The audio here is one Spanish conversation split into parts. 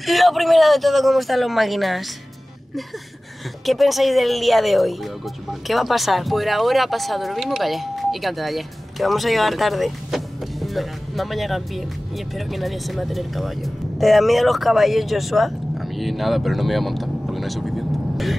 Lo primero de todo, ¿cómo están las máquinas? ¿Qué pensáis del día de hoy? ¿Qué va a pasar? Por ahora ha pasado lo mismo que ayer y que antes de ayer. Que vamos a llegar tarde. No, vamos a llegar bien y espero que nadie se mate en el caballo. ¿Te dan miedo los caballos, Joshua? A mí nada, pero no me voy a montar porque no es suficiente.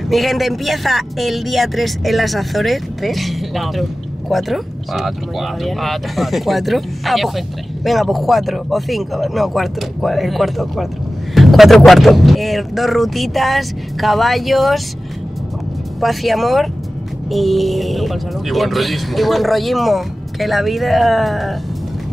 Mi gente, empieza el día 3 en las Azores. ¿3? Cuatro. ¿Cuatro? Cuatro, cuatro. Cuatro, cuatro. Ah, pues-. Venga, pues cuatro o cinco. No, cuatro. cua- El cuarto, cuatro. Cuatro, cuarto. Eh, dos rutitas, caballos, paz y amor y... Y buen rollismo. Y buen rollismo. Que la vida...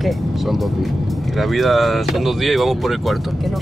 ¿Qué? Son dos días. La vida son dos días y vamos por el cuarto. Que no.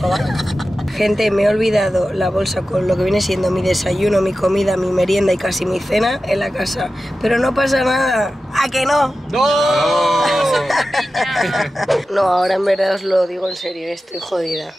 Gente, me he olvidado la bolsa con lo que viene siendo mi desayuno, mi comida, mi merienda y casi mi cena en la casa. Pero no pasa nada. ¿A que no? ¡No! No, ahora en verdad os lo digo en serio, estoy jodida.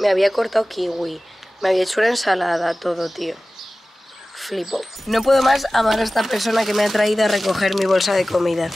Me había cortado kiwi, me había hecho una ensalada, todo, tío. Flipo. No puedo más amar a esta persona que me ha traído a recoger mi bolsa de comida.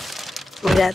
Mirad.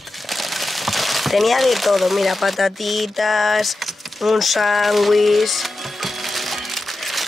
Tenía de todo, mira, patatitas, un sándwich,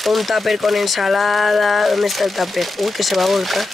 un tupper con ensalada. ¿Dónde está el tupper? Uy, que se va a volcar.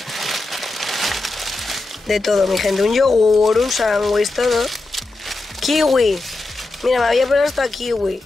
De todo, mi gente. Un yogur, un sándwich, todo. Kiwi. Mira, me había puesto hasta kiwi.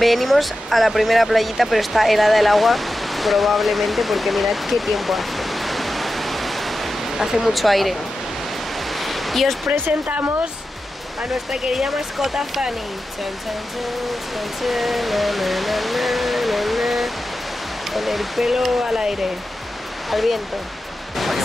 Venimos a la primera playita, pero está helada el agua, probablemente, porque mirad qué tiempo hace. Hace mucho aire. Y os presentamos a nuestra querida mascota Fanny. Chan, chan, chan, chan, chan, na, na, na, na, na, na. Con el pelo al aire, al viento.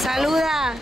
Saluda,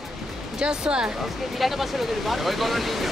Joshua. Mirando para lo del bar. Voy con los niños.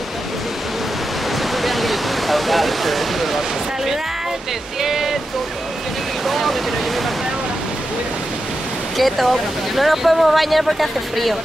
Saludad. Qué top. No nos podemos bañar porque hace frío.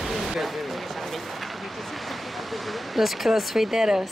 Los crossfiteros.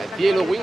Al cielo, Win.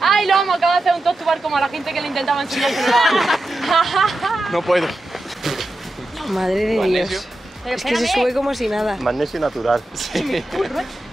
Ay, lo vamos, acabo de hacer un top to bar como a la gente que le intentaba enseñar no. No puedo. Madre de Magnesio. Dios. Es que se sube como si nada. Magnesio natural.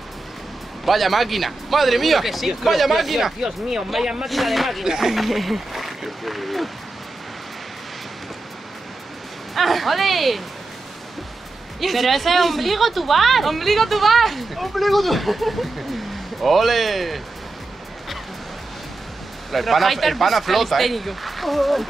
Vaya máquina. Madre mía. Vaya máquina. Dios mío, vaya máquina de máquina. ¡Ole! Pero ese es ombligo tu bar. Ombligo tu bar. ¡Ole! La el el pana flota, ¿eh?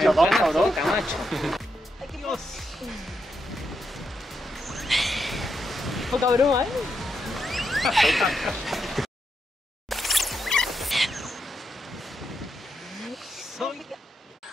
Chaval, cabrón. macho. Poca broma, ¿eh?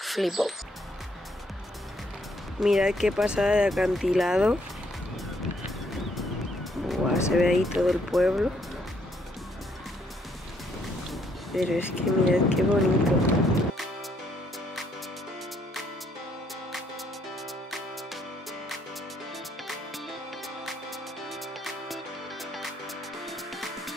Flipo. Mirad qué pasada de acantilado. Buah, se ve ahí todo el pueblo. Pero es que mirad qué bonito.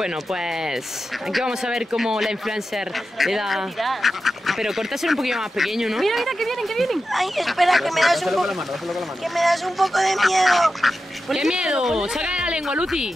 Bueno, pues aquí vamos a ver cómo la influencer le da... Pero cortáselo un poquito más pequeño, ¿no? Mira, mira, que vienen, que vienen. Ay, espera, que me das un poco. Que me das un poco de miedo. ¡Qué miedo! ¡Saca de la lengua, Lucy!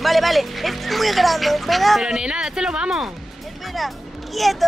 Vale, vale, es muy grande, espera. Pero nena, dátelo, vamos. Espera, quieto.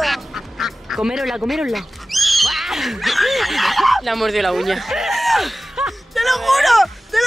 Comérosla, comérosla. Le ha mordido la uña.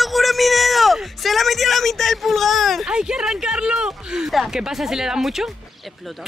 Juro, mi dedo. Se la metió a la mitad del pulgar. ¡Hay que arrancarlo! ¿Qué pasa si le dan mucho? Explota.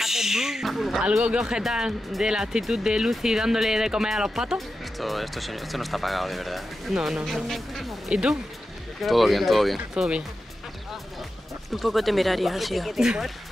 ¿Algo que objetar de la actitud de Lucy dándole de comer a los patos? Esto, esto, esto no está pagado, de verdad. No, no, no. ¿Y tú? Todo bien, todo bien. Todo bien. Un poco temeraria ha sido.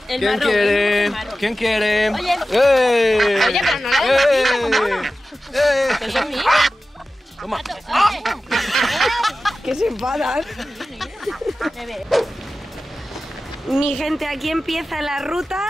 El ¿Quién quiere? ¿Quién quiere? Oye. ¡Eh! Oye, pero no la ¡Eh! ¡Eh! ¿Eso es mío? Toma. Que se enfadan. Mi gente, aquí empieza la ruta.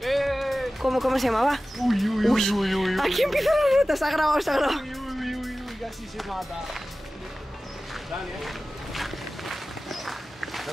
¡Eh! ¿Cómo, cómo se llamaba? Uy, uy, uy, uy, uy. Aquí empieza la ruta, se ha grabado, se ha grabado. Uy, uy, uy, uy, casi se mata.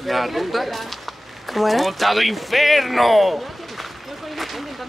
La ruta ¿Cómo era? ¡Montado inferno!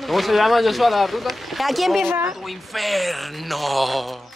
¿Cómo se llama, Joshua, la ruta? Aquí empieza. ¡Inferno!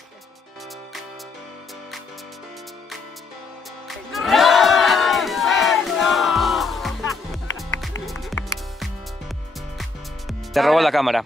Te robo la cámara,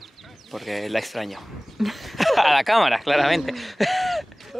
porque la extraño. a la cámara, claramente.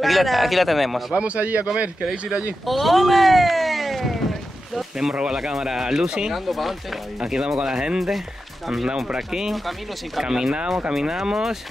Aquí la, aquí la tenemos. Vamos allí a comer, ¿queréis ir allí? Le hemos robado la cámara a Lucy. Aquí estamos con la gente. Andamos por aquí. Caminamos, caminamos.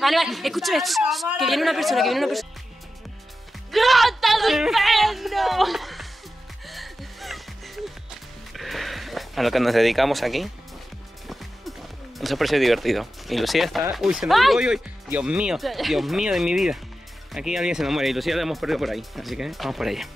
Vale, vale, escúchame, ch, ch, que viene una persona, que viene una persona. A lo que nos dedicamos aquí. Nos ha parecido divertido. Y Lucía está. Uy, se nos. Uy, uy. Dios mío, Dios mío de mi vida. Aquí alguien se nos muere y Lucía la hemos perdido por ahí. Así que vamos por ella.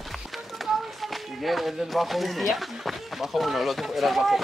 Es del bajo uno. Bajo uno, el otro era el bajo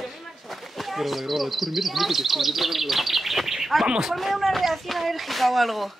Vamos. Ponme una reacción alérgica o algo.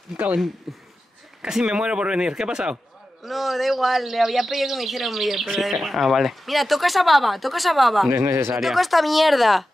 Casi me muero por venir. ¿Qué ha pasado? No, da igual, le había pedido que me hiciera un vídeo, pero da igual. Ah, vale. Mira, toca esa baba, toca esa baba. No es necesaria. Toca esta mierda.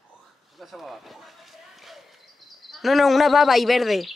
No, no, una baba y verde.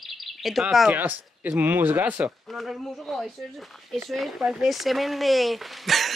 He Ah, tocado. qué as- Es musgazo. No, no es musgo, eso es, eso es, parece semen de,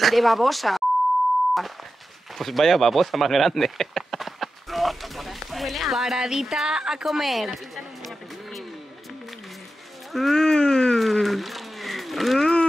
de babosa. Pues vaya babosa más grande. Paradita a comer. Mmm. Mmm.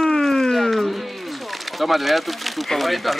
Toma, te voy a dar tu, tu favorita.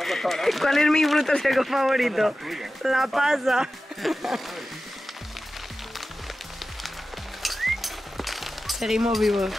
¿Cuál es mi fruto seco favorito? La pasa. Seguimos vivos.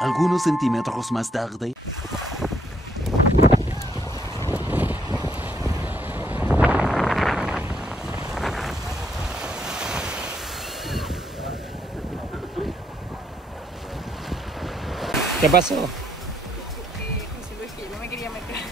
Algunos centímetros más tarde. ¿Qué pasó?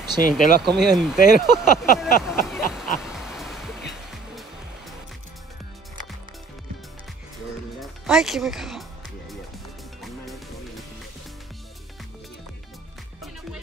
Sí, te lo has comido entero. Ay, que me cago.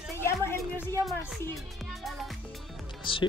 Se llama, el mío se llama así. Sí.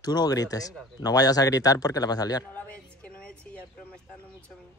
Tú no grites. No vayas a gritar porque la vas a liar. No la ves, que no voy a chillar, pero me está dando mucho miedo.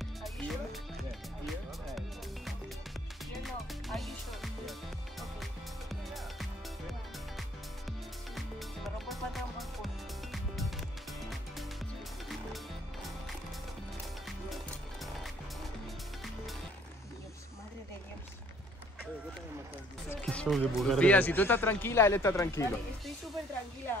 Tía, si tú estás tranquila, él está tranquilo. Estoy súper tranquila.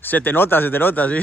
Se te nota, se te nota, sí.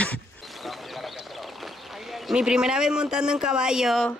Mi primera vez montando en caballo.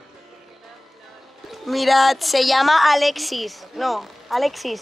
Mirad, se llama Alexis. No, Alexis.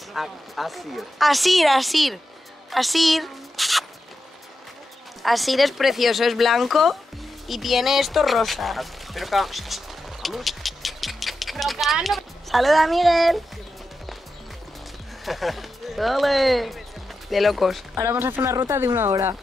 Asir, Asir. Asir. Asir es precioso, es blanco y tiene esto rosa. Saluda, Miguel. Dale. De locos. Ahora vamos a hacer una ruta de una hora.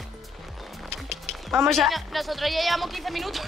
Vamos a... Nosotros ya llevamos 15 minutos.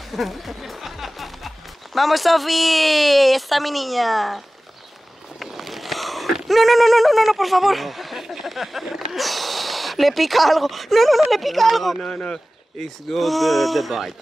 Vamos, Sofi. Está mi niña. No, no, no, no, no, no, no, por favor. Le pica algo. No, no, no, le pica algo. no, no. It's good the, bite.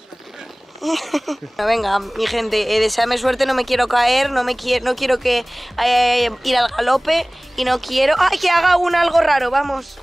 No, venga, mi gente, eh, deseame suerte, no me quiero caer, no me quiero, no quiero que eh, ir al galope y no quiero, ay, que haga un algo raro, vamos.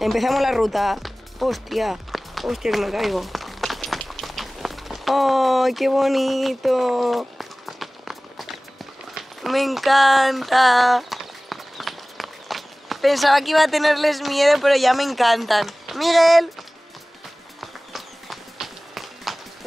Empezamos la ruta. Hostia, hostia que me caigo. Ay, qué bonito. Me encanta. Pensaba que iba a tenerles miedo, pero ya me encantan. Miguel.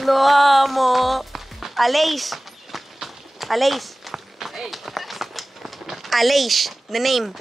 Lo amo. Aleix. Aleix. Aleix, the name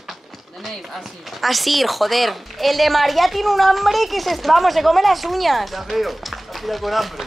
así. Ah, ah, joder. El de María tiene un hambre que se... Vamos, se come las uñas. Ya veo, la con hambre.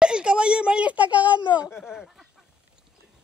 El caballo de María está cagando.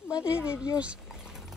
Madre de Dios.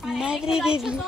Madre de Dios.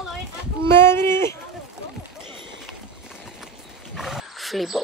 Madre de... Flipo.